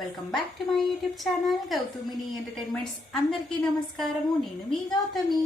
Welcome back to my YouTube channel Gautamini entertainments. అందరికీ నమస్కారము. నేను మీ గౌతమి.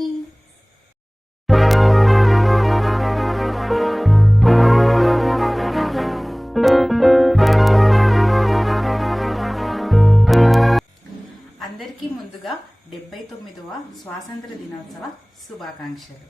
అందరికీ ముందుగా డెబ్బై తొమ్మిదవ స్వాతంత్ర దినోత్సవ శుభాకాంక్షలు.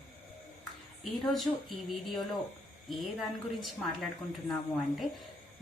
ఈరోజు ఈ వీడియోలో ఏ దాని గురించి మాట్లాడుకుంటున్నాము అంటే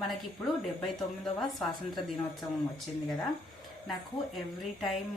మనకిప్పుడు డెబ్బై తొమ్మిదవ స్వాతంత్ర దినోత్సవం వచ్చింది కదా. నాకు ఎవ్రీ టైమ్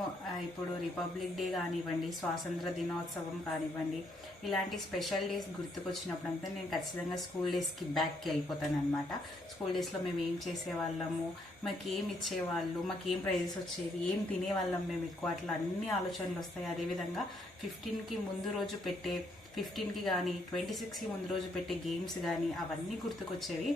ఇప్పుడు రిపబ్లిక్ డే కానివ్వండి స్వాతంత్ర దినోత్సవం కానివ్వండి ఇలాంటి స్పెషల్ డేస్ గుర్తుకొచ్చినప్పుడు అంతా నేను ఖచ్చితంగా స్కూల్ డేస్కి బ్యాక్కి వెళ్ళిపోతాను అనమాట స్కూల్ డేస్లో మేము ఏం చేసేవాళ్ళము? మాకు ఏం ఇచ్చేవాళ్ళు? మాకు ఏం ప్రైజెస్ వచ్చేవి? ఏం తినేవాళ్ళం మేము ఎక్కువ? అట్లా అన్ని ఆలోచనలు వస్తాయి. అదేవిధంగా ఫిఫ్టీన్కి ముందు రోజు పెట్టే ఫిఫ్టీన్కి కానీ ట్వంటీ సిక్స్కి ముందు రోజు పెట్టే గేమ్స్ కానీ అవన్నీ గుర్తుకొచ్చేవి.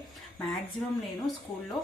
మ్యాక్సిమం నేను స్కూల్లో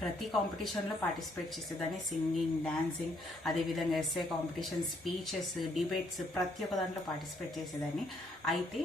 ప్రతి కాంపిటీషన్లో పార్టిసిపేట్ చేసేదాన్ని. సింగింగ్ డాన్సింగ్ అదేవిధంగా ఎస్ఏ కాంపిటీషన్ స్పీచెస్ డిబేట్స్ ప్రతి ఒక్క దాంట్లో పార్టిసిపేట్ చేసేదాన్ని. అయితే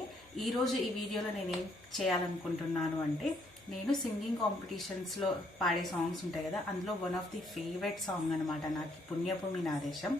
ఈరోజు ఈ వీడియోలో నేను ఏం చేయాలనుకుంటున్నాను అంటే నేను సింగింగ్ కాంపిటీషన్స్లో పాడే సాంగ్స్ ఉంటాయి కదా అందులో one of the favourite song అనమాట నాకు పుణ్యభూమి నాదేశం.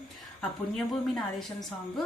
ఆ పుణ్యభూమి నాదేశం సాంగ్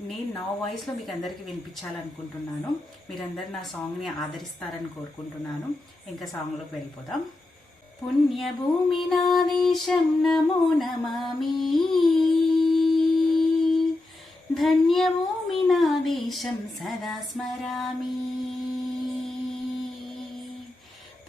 నేను నా వాయిస్లో మీకు అందరికీ వినిపించాలనుకుంటున్నాను. మీరందరు నా సాంగ్ని ఆదరిస్తారని కోరుకుంటున్నాను. ఇంకా సాంగ్లోకి వెళ్ళిపోదాం. పుణ్యభూమి నాదేశం నమో నమామి. ధన్యభూమి నాదేశం సదా స్మరామి.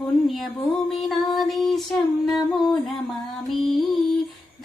పుణ్యభూమి నాదేశం నమో నమామి.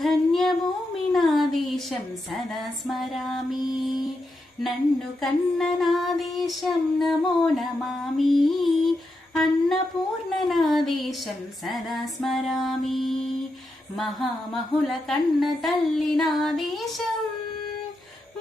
ధన్యభూమి నాదేశం సదా స్మరామి నన్ను కన్న నాదేశం నమో నమామి. అన్నపూర్ణనాదేశం సదా స్మరామి మహామహుల కన్న తల్లి నాదేశం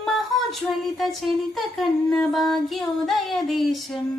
మహోజ్వలిత చనిత కన్న భాగ్యోదయ దేశం.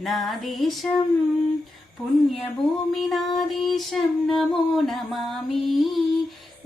నా దేశం. పుణ్యభూమి నా దేశం నమో నమామి.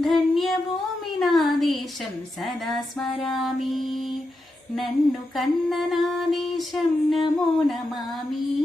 ధన్యభూమి నా దేశం సదా స్మరామి. నన్ను కన్న నా దేశం నమో నమామి.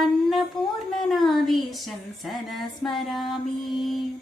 అన్నపూర్ణ నా దేశం సదా స్మరామి.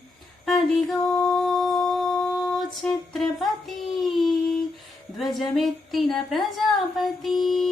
అదిగో ఛత్రపతి ధ్వజమెత్తిన ప్రజాపతి.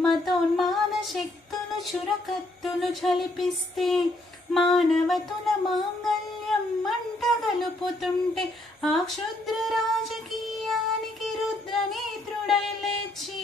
మతోన్మాద శక్తులు చురకత్తులు చలిపిస్తే మానవతుల మాంగల్యం మంట కలుపుతుంటే ఆ క్షుద్ర రాజకీయానికి రుద్రనేత్రుడై లేచి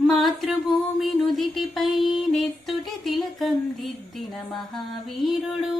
మాతృభూమి నుదిటిపై నెత్తుటి తిలకం దిద్దిన మహావీరుడు.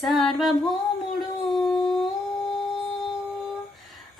సార్వభౌముడు.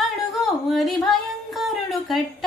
అడుగో అది భయంకరుడు కట్ట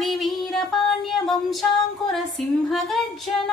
బ్రహ్మణ వీరపాణ్య వంశాంకుర సింహ గర్జన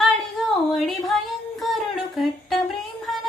అడిగో అడి భయంకరుడు కట్ట బ్రహ్మణ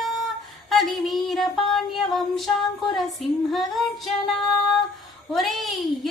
అది వీరపాణ్య వంశాంకుర సింహ గర్జనా ఒరే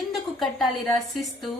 ఎందుకు కట్టాలి రాసిస్తూ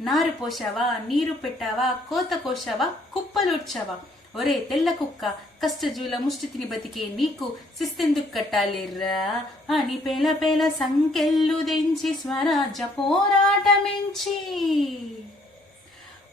నారు పోసావా నీరు పెట్టావా? కోత కోసావా కుప్పలుడ్చావా? ఒరే తెల్ల కుక్క కష్టజీవుల ముష్టితిని బతికే నీకు శిస్తెందుకు కట్టాలిర్రా? అని పేల పేల సంకెళ్ళు దించి స్వరాజ్య పోరాటమించి.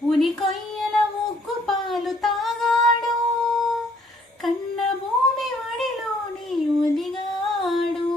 ఉని కొయ్యల ముగ్గు పాలు తాగాడు. కన్న భూమి వడిలోని ఒదిగాడు.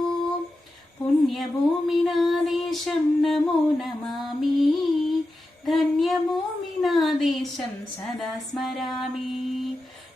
పుణ్యభూమి నా దేశం నమో నమామి. ధన్యభూమి నా దేశం సదా స్మరామి.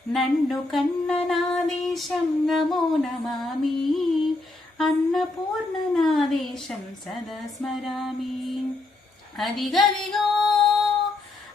నన్ను కన్న నా దేశం నమో నమామి. అన్నపూర్ణ నా దేశం సదా స్మరామి. అదిగదిగో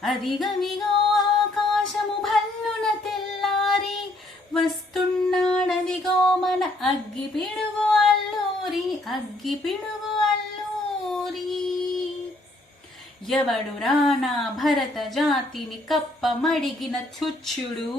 అదిగదిగో ఆకాశము భల్లున తెల్లారి వస్తున్నాడదిగో మన అగ్గి పిడుగు అల్లూరి అగ్గి పిడుగు అల్లూరి ఎవడు రానా భరత జాతిని కప్పమడిగిన చుచ్చుడు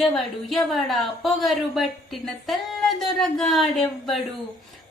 ఎవడు ఎవడా పొగరు బట్టిన తెల్లదొరగాడెవ్వడు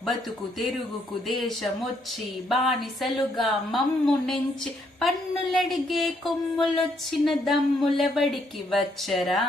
బతుకు తెరుగుకు దేశమొచ్చి బానిసలుగా మమ్ము నెంచి పన్నులడిగే కొమ్ములొచ్చిన దమ్ములెవడికి వచ్చరా?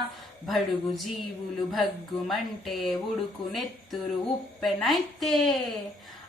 బడుగు జీవులు భగ్గుమంటే ఉడుకు నెత్తురు ఉప్పెనైతే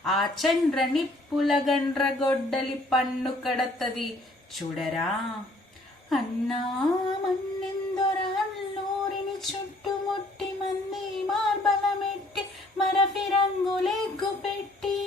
ఆ చండ్ర పులగండ్ర గండ్ర గొడ్డలి పన్ను కడతది. చూడరా అన్నా మన్నెందొరాళ్ళూరిని చుట్టుముట్టి మంది మార్బలమెట్టి మరఫి రంగులెగ్గు పెట్టి.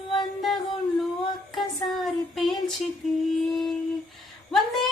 వంద గుళ్ళు ఒక్కసారి పేల్చితే వందే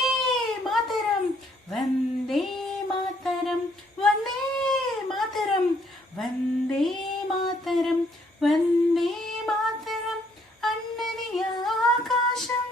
మాతరం వందే మాతరం వందే మాతరం వందే మాతరం వందే మాతరం అన్నది ఆకాశం.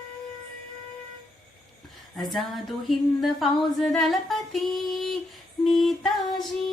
అజాదు హింద ఫౌజ్ దళపతి నేతాజీ.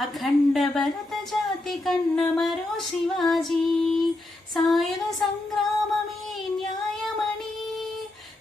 అఖండ భరత జాతి కన్న మరో శివాజీ. సాయుధ సంగ్రామమే న్యాయమణి.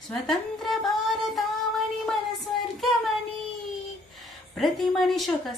స్వతంత్ర భారతావని మన స్వర్గమణి. ప్రతి మనిషి ఒక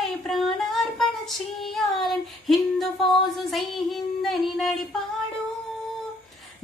సైనికుడై ప్రాణార్పణ చేయాలని. హిందూ ఫౌజు సై హిందని నడిపాడు.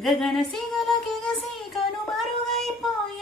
గగన సిగల కెగసి కను మరుగైపోయాడు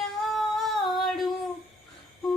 ఊ,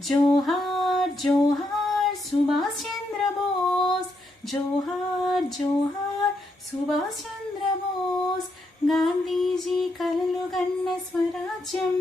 జోహార్ జోహార్ సుభాష్ చంద్ర బోస్. జోహార్ జోహార్ సుభాష్ చంద్ర బోస్. గాంధీజీ కలలు కన్న స్వరాజ్యం.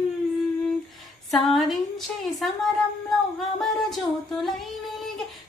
సాధించే సమరంలో అమర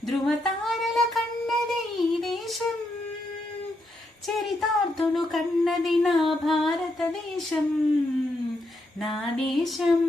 జ్యోతులై వెలిగే ధృవతారల కన్నది ఈ దేశం చరితార్థులు కన్నది నా భారతదేశం నా దేశం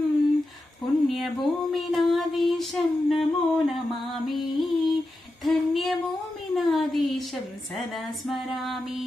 పుణ్యభూమి నా దేశం నమో నమామి ధన్యభూమి నా దేశం సదా స్మరామి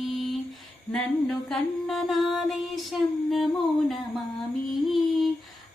నన్ను కన్న నా దేశం నమో నమామి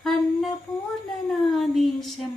అన్నపూర్ణ నా దేశం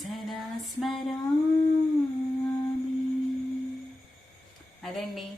సదా స్మరామి అదండి.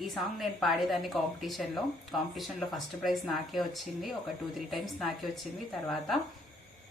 ఈ సాంగ్ నేను పాడేదాన్ని కాంపిటీషన్లో. కాంపిటీషన్లో ఫస్ట్ ప్రైజ్ నాకే వచ్చింది. ఒక టూ త్రీ టైమ్స్ నాకే వచ్చింది. తర్వాత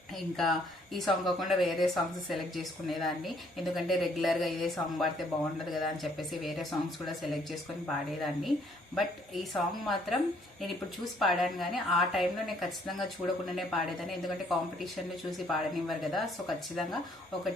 ఇంకా ఈ సాంగ్ కాకుండా వేరే సాంగ్స్ సెలెక్ట్ చేసుకునేదాన్ని. ఎందుకంటే రెగ్యులర్గా ఇదే సాంగ్ పాడితే బాగుండదు కదా అని చెప్పేసి వేరే సాంగ్స్ కూడా సెలెక్ట్ చేసుకొని పాడేదాన్ని. బట్ ఈ సాంగ్ మాత్రం నేను ఇప్పుడు చూసి పాడాను కానీ ఆ టైంలో నేను ఖచ్చితంగా చూడకుండానే పాడేదాన్ని. ఎందుకంటే కాంపిటీషన్లో చూసి పాడనివ్వరు కదా. సో ఖచ్చితంగా ఒక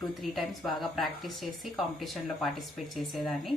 టూ త్రీ టైమ్స్ బాగా ప్రాక్టీస్ చేసి కాంపిటీషన్లో పార్టిసిపేట్ చేసేదాన్ని.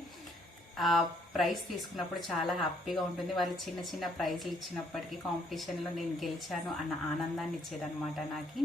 ప్రైజ్ తీసుకున్నప్పుడు చాలా హ్యాపీగా ఉంటుంది. వాళ్ళు చిన్న చిన్న ప్రైజ్లు ఇచ్చినప్పటికీ కాంపిటీషన్లో నేను గెలిచాను అన్న ఆనందాన్ని ఇచ్చేదనమాట నాకు.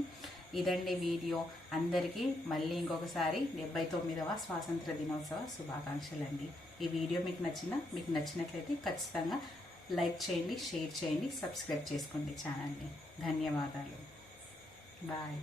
ఇదండి వీడియో. అందరికీ మళ్ళీ ఇంకొకసారి డెబ్బై తొమ్మిదవ స్వాతంత్ర దినోత్సవ శుభాకాంక్షలు అండి ఈ వీడియో మీకు నచ్చిన మీకు నచ్చినట్లయితే ఖచ్చితంగా లైక్ చేయండి షేర్ చేయండి సబ్స్క్రైబ్ చేసుకోండి ఛానల్ని. ధన్యవాదాలు. బాయ్.